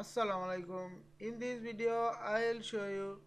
Assalamu alaikum. In this video, I will show you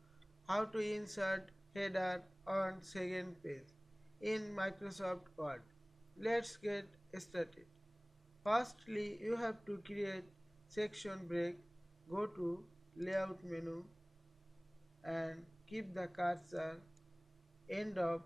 how to insert header on second page in Microsoft Word. Let's get started. Firstly, you have to create section break. Go to layout menu and keep the cursor end of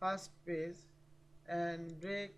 first page and break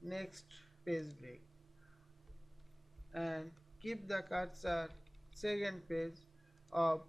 next page break and keep the cursor second page of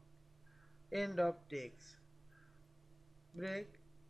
end of text break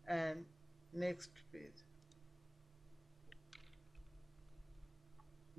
and next page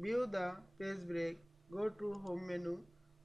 view the page break go to home menu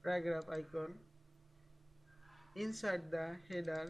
paragraph icon insert the header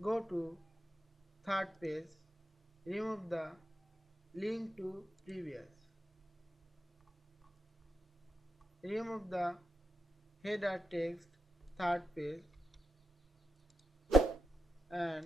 go to third page remove the link to previous. Remove the header text third page and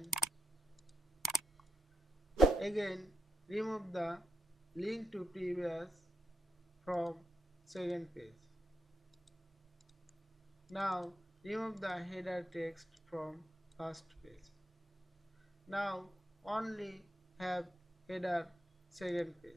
again remove the link to previous from second page. Now remove the header text from first page now only have header second page.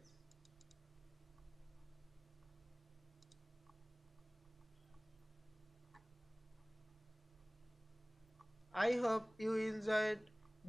I hope you enjoyed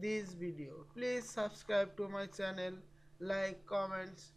this video. Please subscribe to my channel, like, comments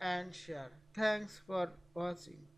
and share. Thanks for watching.